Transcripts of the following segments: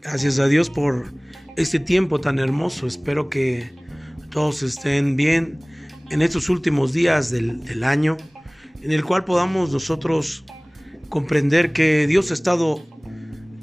Gracias a Dios por este tiempo tan hermoso. Espero que todos estén bien en estos últimos días del, año, en el cual podamos nosotros comprender que Dios ha estado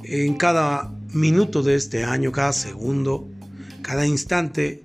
en cada minuto de este año, cada segundo, cada instante.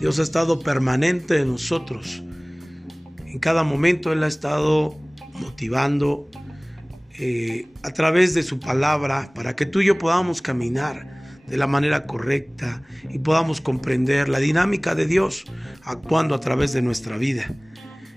Dios ha estado permanente en nosotros. En cada momento Él ha estado motivando, eh, a través de su palabra para que tú y yo podamos caminar de la manera correcta y podamos comprender la dinámica de Dios actuando a través de nuestra vida.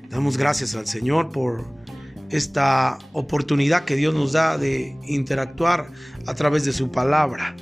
Damos gracias al Señor por esta oportunidad que Dios nos da de interactuar a través de su palabra.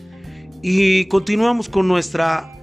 Y continuamos con nuestra,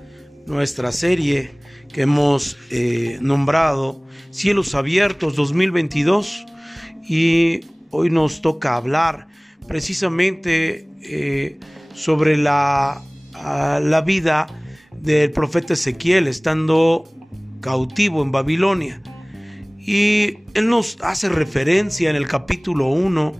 nuestra serie que hemos eh, nombrado Cielos Abiertos 2022 y Hoy nos toca hablar precisamente eh, sobre la, la vida del profeta Ezequiel estando cautivo en Babilonia. Y él nos hace referencia en el capítulo 1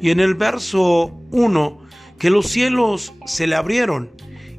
y en el verso 1 que los cielos se le abrieron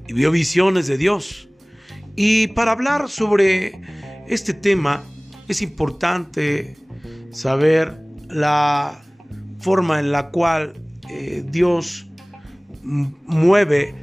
y vio visiones de Dios. Y para hablar sobre este tema es importante saber la forma en la cual eh, Dios mueve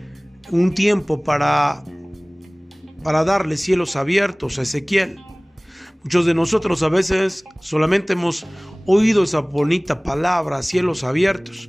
un tiempo para, para darle cielos abiertos a Ezequiel. Muchos de nosotros a veces solamente hemos oído esa bonita palabra, cielos abiertos,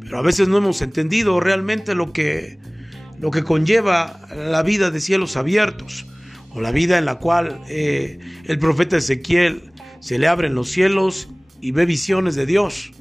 pero a veces no hemos entendido realmente lo que, lo que conlleva la vida de cielos abiertos, o la vida en la cual eh, el profeta Ezequiel se le abren los cielos y ve visiones de Dios.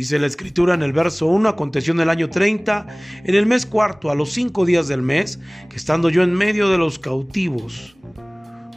Dice la escritura en el verso 1, aconteció en el año 30, en el mes cuarto, a los cinco días del mes, que estando yo en medio de los cautivos,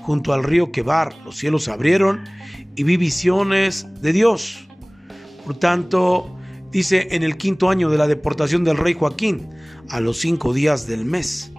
junto al río Quebar, los cielos abrieron y vi visiones de Dios. Por tanto, dice en el quinto año de la deportación del rey Joaquín, a los cinco días del mes.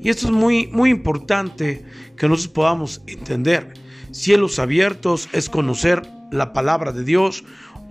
Y esto es muy, muy importante que nosotros podamos entender. Cielos abiertos es conocer la palabra de Dios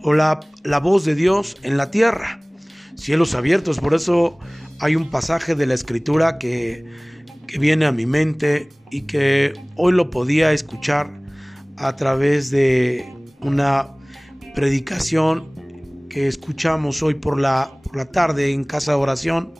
o la, voz de Dios en la tierra. Cielos abiertos, por eso hay un pasaje de la escritura que, que viene a mi mente y que hoy lo podía escuchar a través de una predicación que escuchamos hoy por la, por la tarde en casa de oración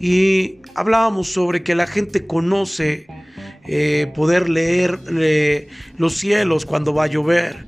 y hablábamos sobre que la gente conoce eh, poder leer los cielos cuando va a llover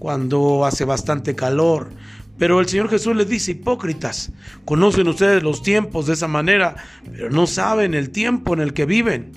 cuando hace bastante calor. Pero el Señor Jesús les dice, hipócritas, conocen ustedes los tiempos de esa manera, pero no saben el tiempo en el que viven.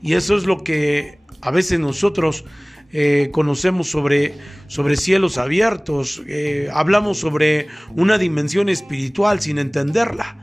Y eso es lo que a veces nosotros eh, conocemos sobre, sobre cielos abiertos, eh, hablamos sobre una dimensión espiritual sin entenderla.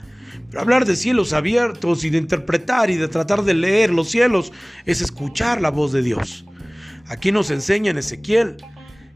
Pero hablar de cielos abiertos y de interpretar y de tratar de leer los cielos es escuchar la voz de Dios. Aquí nos enseña en Ezequiel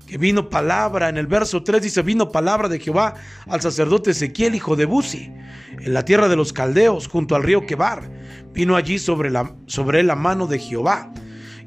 que vino palabra, en el verso 3 dice, vino palabra de Jehová al sacerdote Ezequiel, hijo de Buzi, en la tierra de los caldeos, junto al río Quebar. Vino allí sobre, la, sobre la mano de Jehová.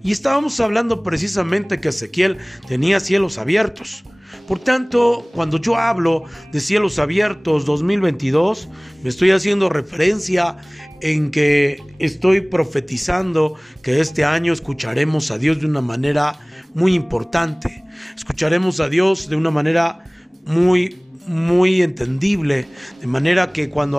Y estábamos hablando precisamente que Ezequiel tenía cielos abiertos. Por tanto, cuando yo hablo de cielos abiertos 2022, me estoy haciendo referencia en que estoy profetizando que este año escucharemos a Dios de una manera muy importante. Escucharemos a Dios de una manera muy muy entendible, de manera que cuando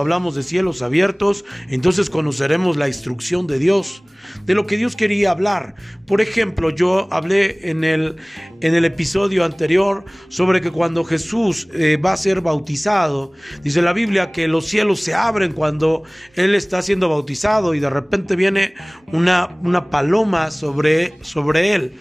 hablamos de cielos abiertos, entonces conoceremos la instrucción de Dios, de lo que Dios quería hablar. Por ejemplo, yo hablé en el, en el episodio anterior sobre que cuando Jesús eh, va a ser bautizado, dice la Biblia que los cielos se abren cuando Él está siendo bautizado y de repente viene una, una paloma sobre, sobre Él.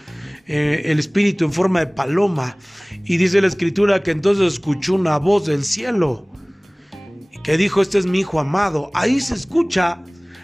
Eh, el espíritu en forma de paloma. Y dice la escritura que entonces escuchó una voz del cielo que dijo, este es mi hijo amado. Ahí se escucha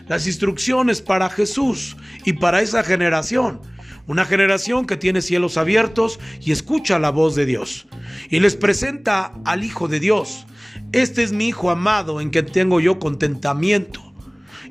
las instrucciones para Jesús y para esa generación. Una generación que tiene cielos abiertos y escucha la voz de Dios. Y les presenta al Hijo de Dios. Este es mi Hijo amado en quien tengo yo contentamiento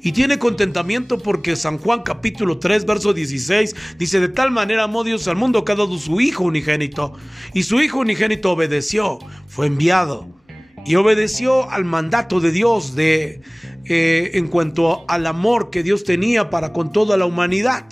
y tiene contentamiento porque San Juan capítulo 3 verso 16 dice de tal manera amó Dios al mundo que ha dado su Hijo unigénito y su Hijo unigénito obedeció, fue enviado y obedeció al mandato de Dios de, eh, en cuanto al amor que Dios tenía para con toda la humanidad.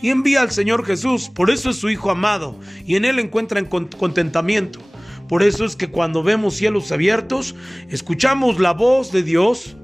Y envía al Señor Jesús, por eso es su Hijo amado, y en Él encuentran contentamiento. Por eso es que cuando vemos cielos abiertos, escuchamos la voz de Dios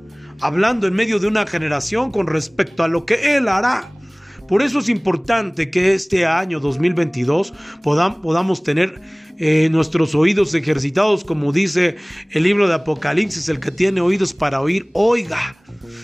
hablando en medio de una generación con respecto a lo que Él hará. Por eso es importante que este año 2022 podamos tener eh, nuestros oídos ejercitados, como dice el libro de Apocalipsis, el que tiene oídos para oír, oiga.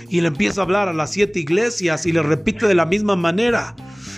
Y le empieza a hablar a las siete iglesias y le repite de la misma manera.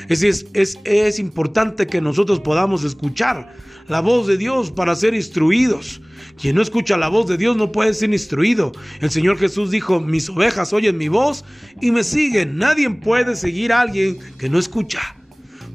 Es, es, es, es importante que nosotros podamos escuchar la voz de Dios para ser instruidos. Quien no escucha la voz de Dios no puede ser instruido. El Señor Jesús dijo, mis ovejas oyen mi voz y me siguen. Nadie puede seguir a alguien que no escucha.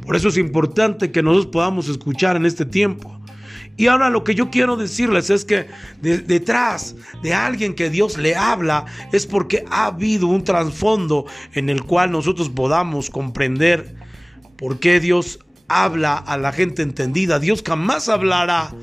Por eso es importante que nosotros podamos escuchar en este tiempo. Y ahora lo que yo quiero decirles es que detrás de alguien que Dios le habla es porque ha habido un trasfondo en el cual nosotros podamos comprender por qué Dios habla a la gente entendida. Dios jamás hablará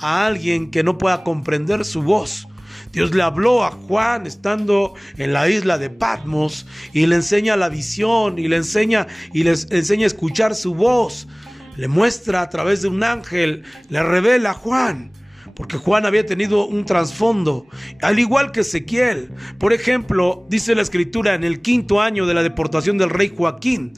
a alguien que no pueda comprender su voz. Dios le habló a Juan estando en la isla de Patmos y le enseña la visión y le enseña y les enseña a escuchar su voz. Le muestra a través de un ángel, le revela a Juan porque Juan había tenido un trasfondo, al igual que Ezequiel. Por ejemplo, dice la escritura en el quinto año de la deportación del rey Joaquín,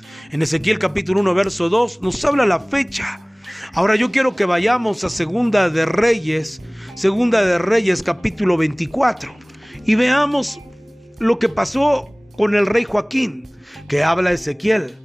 en Ezequiel capítulo 1, verso 2, nos habla la fecha. Ahora yo quiero que vayamos a Segunda de Reyes, Segunda de Reyes capítulo 24, y veamos lo que pasó con el rey Joaquín, que habla Ezequiel.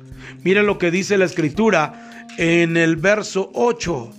Mira lo que dice la escritura en el verso 8.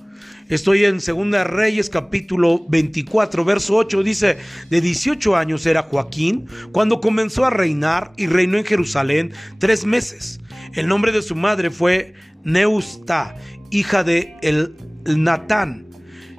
Estoy en Segunda Reyes capítulo 24, verso 8. Dice, de 18 años era Joaquín cuando comenzó a reinar y reinó en Jerusalén tres meses. El nombre de su madre fue Neusta, hija de el Natán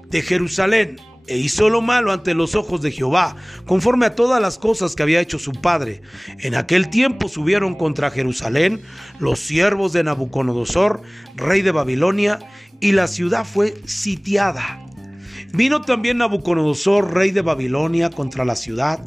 de Jerusalén e hizo lo malo ante los ojos de Jehová, conforme a todas las cosas que había hecho su padre. En aquel tiempo subieron contra Jerusalén los siervos de Nabucodonosor, rey de Babilonia, y la ciudad fue sitiada. Vino también Nabucodonosor, rey de Babilonia, contra la ciudad,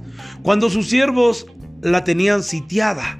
cuando sus siervos la tenían sitiada.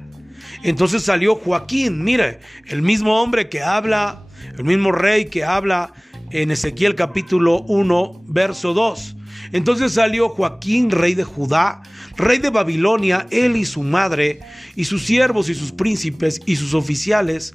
Entonces salió Joaquín, mire, el mismo hombre que habla, el mismo rey que habla en Ezequiel capítulo 1, verso 2. Entonces salió Joaquín, rey de Judá, rey de Babilonia, él y su madre, y sus siervos y sus príncipes y sus oficiales,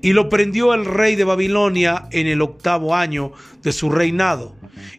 y lo prendió el rey de Babilonia en el octavo año de su reinado.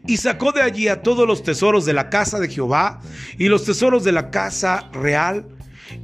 Y sacó de allí a todos los tesoros de la casa de Jehová y los tesoros de la casa real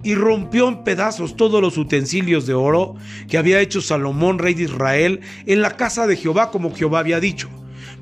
y rompió en pedazos todos los utensilios de oro que había hecho Salomón, rey de Israel, en la casa de Jehová, como Jehová había dicho.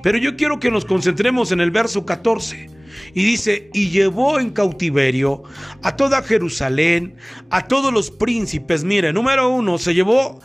Pero yo quiero que nos concentremos en el verso 14. Y dice, y llevó en cautiverio a toda Jerusalén, a todos los príncipes. Mire, número uno, se llevó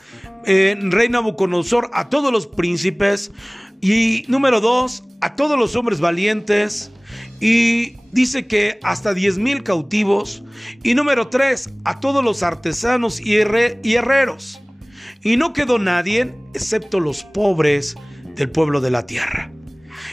eh, rey Nabucodonosor a todos los príncipes. Y número dos, a todos los hombres valientes. Y dice que hasta 10 mil cautivos. Y número 3, a todos los artesanos y, y herreros. Y no quedó nadie excepto los pobres del pueblo de la tierra.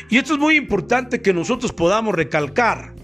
Y esto es muy importante que nosotros podamos recalcar.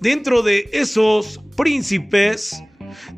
Dentro de esos príncipes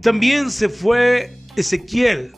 también se fue Ezequiel.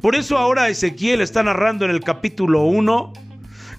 Por eso ahora Ezequiel está narrando en el capítulo 1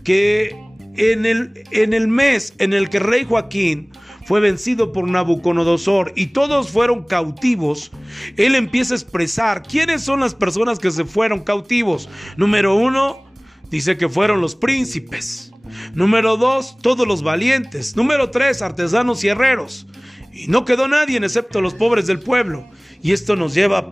que en el, en el mes en el que rey Joaquín fue vencido por Nabucodonosor y todos fueron cautivos, él empieza a expresar quiénes son las personas que se fueron cautivos. Número uno, dice que fueron los príncipes. Número dos, todos los valientes. Número tres, artesanos y herreros. Y no quedó nadie excepto los pobres del pueblo. Y esto nos lleva a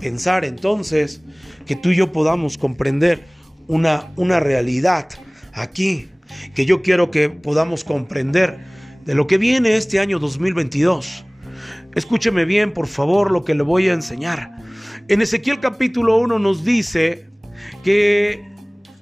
pensar entonces que tú y yo podamos comprender una, una realidad aquí, que yo quiero que podamos comprender de lo que viene este año 2022. Escúcheme bien, por favor, lo que le voy a enseñar. En Ezequiel capítulo 1 nos dice que,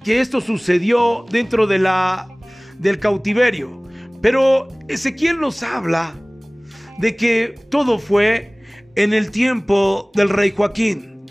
que esto sucedió dentro de la, del cautiverio. Pero Ezequiel nos habla de que todo fue en el tiempo del rey Joaquín.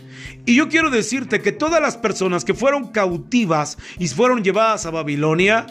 Y yo quiero decirte que todas las personas que fueron cautivas y fueron llevadas a Babilonia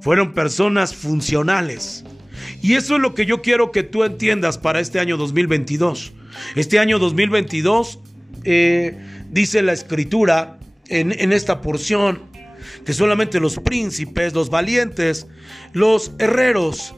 fueron personas funcionales. Y eso es lo que yo quiero que tú entiendas para este año 2022. Este año 2022 eh, dice la escritura en, en esta porción que solamente los príncipes, los valientes, los herreros,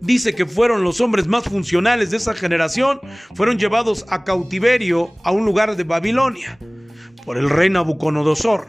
dice que fueron los hombres más funcionales de esa generación, fueron llevados a cautiverio a un lugar de Babilonia por el rey Nabucodonosor.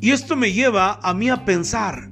Y esto me lleva a mí a pensar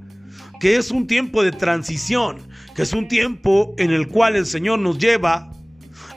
que es un tiempo de transición, que es un tiempo en el cual el Señor nos lleva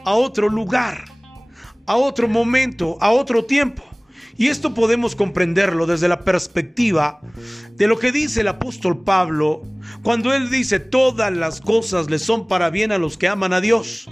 a otro lugar, a otro momento, a otro tiempo. Y esto podemos comprenderlo desde la perspectiva de lo que dice el apóstol Pablo cuando él dice todas las cosas le son para bien a los que aman a Dios.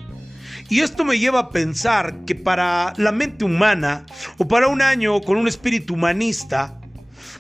Y esto me lleva a pensar que para la mente humana o para un año con un espíritu humanista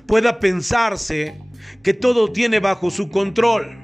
pueda pensarse que todo tiene bajo su control,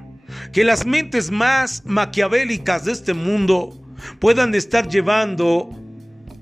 que las mentes más maquiavélicas de este mundo puedan estar llevando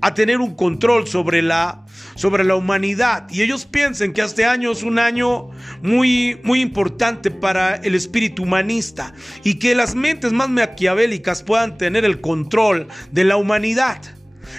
a tener un control sobre la, sobre la humanidad. Y ellos piensen que este año es un año muy, muy importante para el espíritu humanista y que las mentes más maquiavélicas puedan tener el control de la humanidad.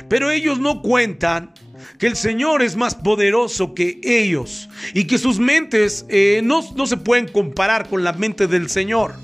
Pero ellos no cuentan que el Señor es más poderoso que ellos y que sus mentes eh, no, no se pueden comparar con la mente del Señor.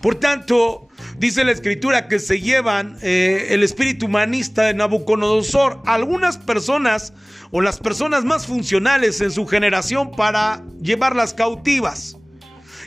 Por tanto, dice la escritura que se llevan eh, el espíritu humanista de Nabucodonosor algunas personas o las personas más funcionales en su generación para llevarlas cautivas.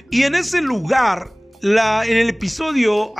Y en ese lugar, en el episodio,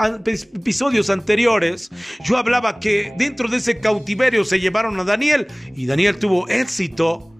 episodios anteriores, yo hablaba que dentro de ese cautiverio se llevaron a Daniel y Daniel tuvo éxito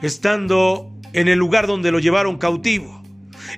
estando en el lugar donde lo llevaron cautivo.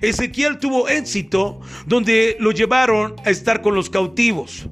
Ezequiel tuvo éxito donde lo llevaron a estar con los cautivos.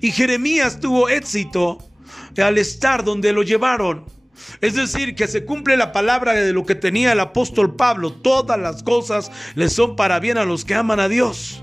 Y Jeremías tuvo éxito al estar donde lo llevaron. Es decir, que se cumple la palabra de lo que tenía el apóstol Pablo. Todas las cosas le son para bien a los que aman a Dios.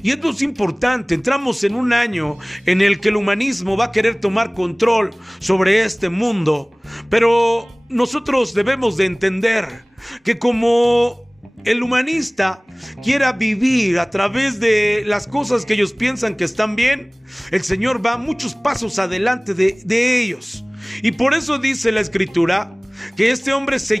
Y esto es importante, entramos en un año en el que el humanismo va a querer tomar control sobre este mundo, pero nosotros debemos de entender que como el humanista quiera vivir a través de las cosas que ellos piensan que están bien, el Señor va muchos pasos adelante de, ellos. Y por eso dice la escritura que este hombre se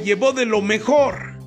llevó de lo mejor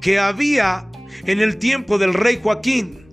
que había en el tiempo del rey Joaquín.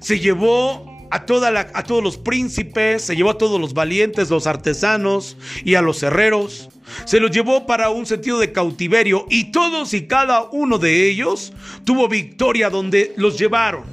Se llevó a, toda a todos los príncipes, se llevó a todos los valientes, los artesanos y a los herreros. Se los llevó para un sentido de cautiverio y todos y cada uno de ellos tuvo victoria donde los llevaron.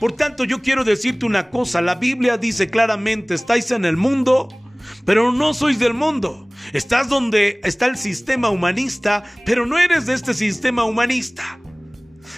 Por tanto, yo quiero decirte una cosa, la Biblia dice claramente, estáis en el mundo, pero no sois del mundo. Estás donde está el sistema humanista, pero no eres de este sistema humanista.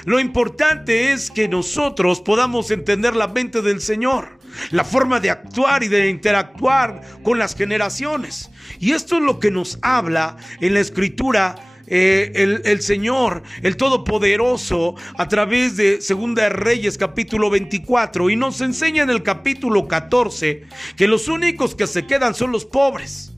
Lo importante es que nosotros podamos entender la mente del Señor, la forma de actuar y de interactuar con las generaciones. Y esto es lo que nos habla en la escritura eh, el, el, Señor, el Todopoderoso, a través de Segunda Reyes capítulo 24 y nos enseña en el capítulo 14 que los únicos que se quedan son los pobres.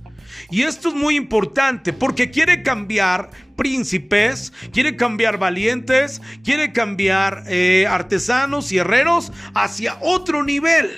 Y esto es muy importante porque quiere cambiar príncipes, quiere cambiar valientes, quiere cambiar eh, artesanos y herreros hacia otro nivel.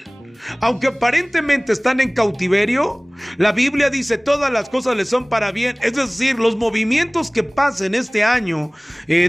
Aunque aparentemente están en cautiverio, la Biblia dice todas las cosas les son para bien. Es decir, los movimientos que pasen este año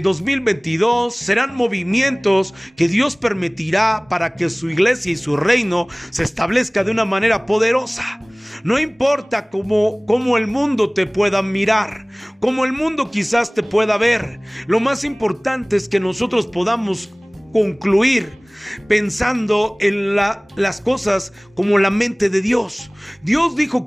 2022 eh, serán movimientos que Dios permitirá para que su iglesia y su reino se establezca de una manera poderosa. No importa cómo, cómo el mundo te pueda mirar, cómo el mundo quizás te pueda ver. Lo más importante es que nosotros podamos concluir pensando en las cosas como la mente de Dios. Dios dijo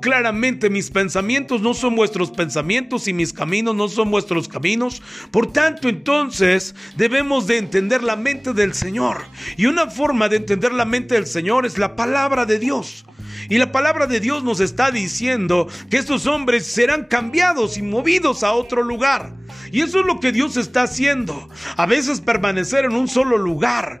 claramente, mis pensamientos no son vuestros pensamientos y mis caminos no son vuestros caminos. Por tanto, entonces debemos de entender la mente del Señor. Y una forma de entender la mente del Señor es la palabra de Dios. Y la palabra de Dios nos está diciendo que estos hombres serán cambiados y movidos a otro lugar. Y eso es lo que Dios está haciendo. A veces permanecer en un solo lugar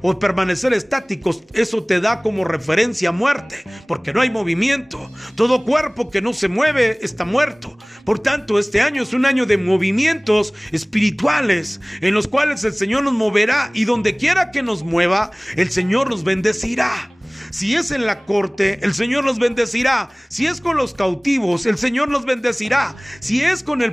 o permanecer estáticos, eso te da como referencia a muerte, porque no hay movimiento. Todo cuerpo que no se mueve está muerto. Por tanto, este año es un año de movimientos espirituales en los cuales el Señor nos moverá y donde quiera que nos mueva, el Señor nos bendecirá. Si es en la corte, el Señor los bendecirá. Si es con los cautivos, el Señor los bendecirá. Si es con el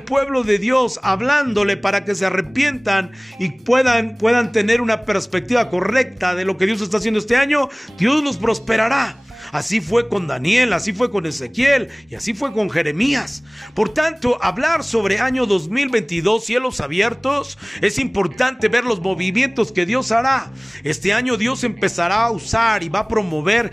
pueblo de Dios hablándole para que se arrepientan y puedan, puedan tener una perspectiva correcta de lo que Dios está haciendo este año, Dios los prosperará. Así fue con Daniel, así fue con Ezequiel y así fue con Jeremías. Por tanto, hablar sobre año 2022, cielos abiertos, es importante ver los movimientos que Dios hará. Este año Dios empezará a usar y va a promover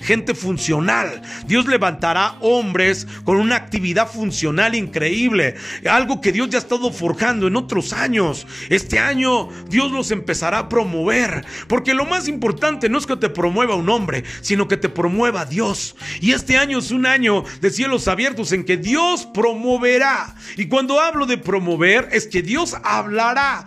gente funcional. Dios levantará hombres con una actividad funcional increíble, algo que Dios ya ha estado forjando en otros años. Este año Dios los empezará a promover, porque lo más importante no es que te promueva un hombre, sino que te promueva Dios. Y este año es un año de cielos abiertos en que Dios promoverá. Y cuando hablo de promover es que Dios hablará,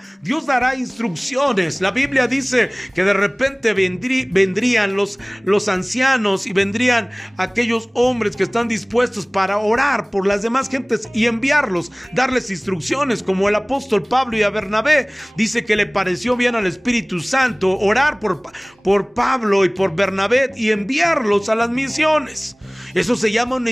Dios dará instrucciones. La Biblia dice que de repente vendrían los, ancianos y vendrían aquellos hombres que están dispuestos para orar por las demás gentes y enviarlos, darles instrucciones como el apóstol Pablo y a Bernabé. Dice que le pareció bien al Espíritu Santo orar por, por Pablo y por Bernabé y enviarlos a las misiones. Eso se llama una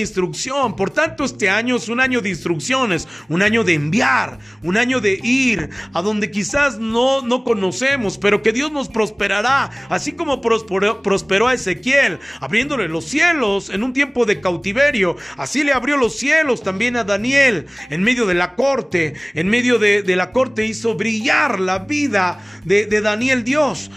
instrucción. Por tanto, este año es un año de instrucciones, un año de enviar, un año de ir a donde quizás no, no conocemos, pero que Dios nos prosperará, así como prosperó, a Ezequiel, abriéndole los cielos en un tiempo de cautiverio. Así le abrió los cielos también a Daniel en medio de la corte. En medio de, la corte hizo brillar la vida de, Daniel Dios.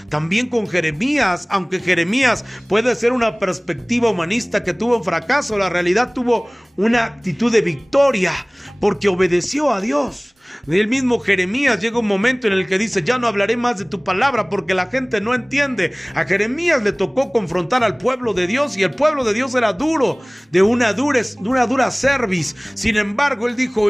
También con Jeremías, aunque Jeremías puede ser una perspectiva humanista que tuvo un fracaso, la realidad tuvo una actitud de victoria porque obedeció a Dios. Del mismo Jeremías llega un momento en el que dice, ya no hablaré más de tu palabra porque la gente no entiende. A Jeremías le tocó confrontar al pueblo de Dios y el pueblo de Dios era duro, de una dura, de una dura cerviz. Sin embargo, él dijo,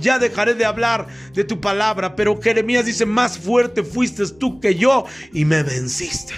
ya dejaré de hablar de tu palabra. Pero Jeremías dice, más fuerte fuiste tú que yo y me venciste.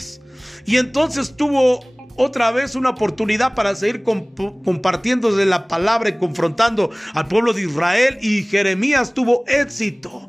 Y entonces tuvo otra vez una oportunidad para seguir compartiendo de la palabra y confrontando al pueblo de Israel. Y Jeremías tuvo éxito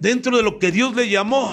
dentro de lo que Dios le llamó.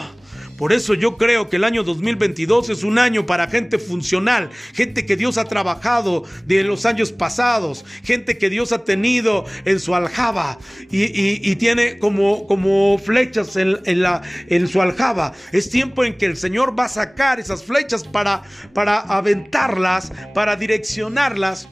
Por eso yo creo que el año 2022 es un año para gente funcional, gente que Dios ha trabajado de los años pasados, gente que Dios ha tenido en su aljaba y, tiene como, flechas en, su aljaba. Es tiempo en que el Señor va a sacar esas flechas para aventarlas, para direccionarlas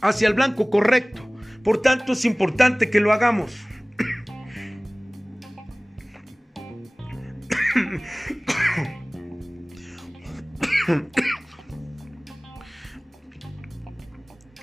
hacia el blanco correcto. Por tanto, es importante que lo hagamos.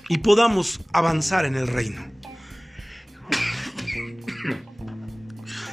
Y podamos avanzar en el reino.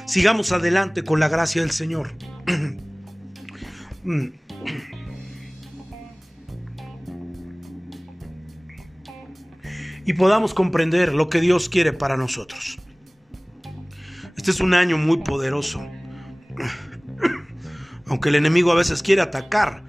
Sigamos adelante con la gracia del Señor. y podamos comprender lo que Dios quiere para nosotros. Este es un año muy poderoso. Aunque el enemigo a veces quiere atacar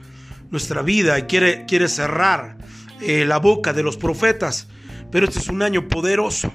nuestra vida y quiere, quiere cerrar eh, la boca de los profetas, pero este es un año poderoso.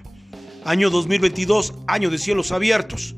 Año 2022, año de cielos abiertos,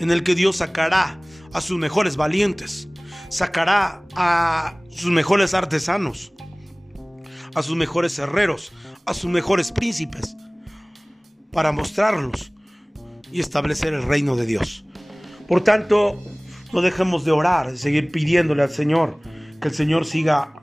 en el que Dios sacará a sus mejores valientes, sacará a sus mejores artesanos, a sus mejores herreros, a sus mejores príncipes, para mostrarlos y establecer el reino de Dios. Por tanto, no dejemos de orar, de seguir pidiéndole al Señor que el Señor siga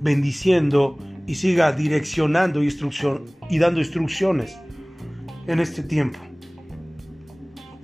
bendiciendo y siga direccionando instrucción, y dando instrucciones en este tiempo.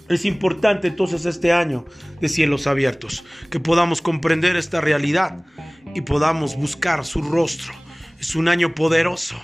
Es importante entonces este año de cielos abiertos, que podamos comprender esta realidad y podamos buscar su rostro. Es un año poderoso,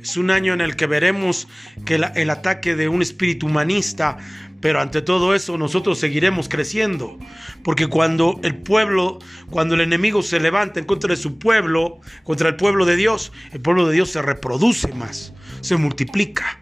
es un año en el que veremos que el ataque de un espíritu humanista pero ante todo eso nosotros seguiremos creciendo. Porque cuando el pueblo, cuando el enemigo se levanta en contra de su pueblo, contra el pueblo de Dios, el pueblo de Dios se reproduce más, se multiplica.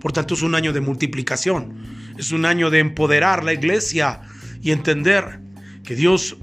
Por tanto es un año de multiplicación. Es un año de empoderar la iglesia y entender que Dios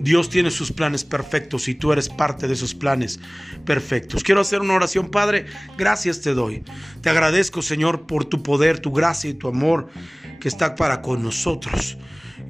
Dios tiene sus planes perfectos y tú eres parte de esos planes perfectos. Quiero hacer una oración, Padre. Gracias te doy. Te agradezco, Señor, por tu poder, tu gracia y tu amor que está para con nosotros.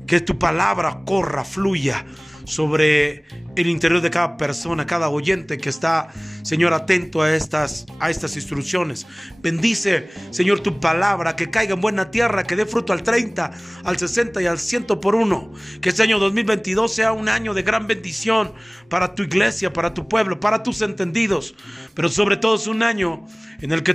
Que tu palabra corra, fluya sobre el interior de cada persona, cada oyente que está, Señor, atento a estas, a estas instrucciones. Bendice, Señor, tu palabra, que caiga en buena tierra, que dé fruto al 30, al 60 y al 100 por uno. Que este año 2022 sea un año de gran bendición para tu iglesia, para tu pueblo, para tus entendidos. Pero sobre todo es un año en el que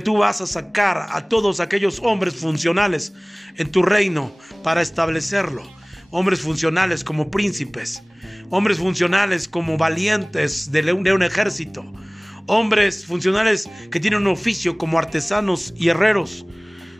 tú vas a sacar a todos aquellos hombres funcionales en tu reino para establecerlo. Hombres funcionales como príncipes hombres funcionales como valientes de un, ejército, hombres funcionales que tienen un oficio como artesanos y herreros,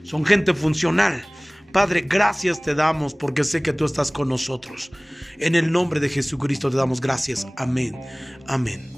son gente funcional. Padre, gracias te damos porque sé que tú estás con nosotros. En el nombre de Jesucristo te damos gracias. Amén. Amén.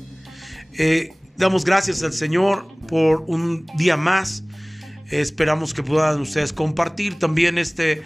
Eh, damos gracias al Señor por un día más. Esperamos que puedan ustedes compartir también este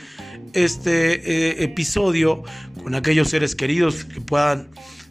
este eh, episodio con aquellos seres queridos que puedan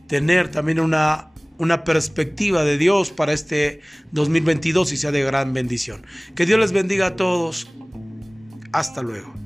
tener también una, una perspectiva de Dios para este 2022 y sea de gran bendición. Que Dios les bendiga a todos. Hasta luego.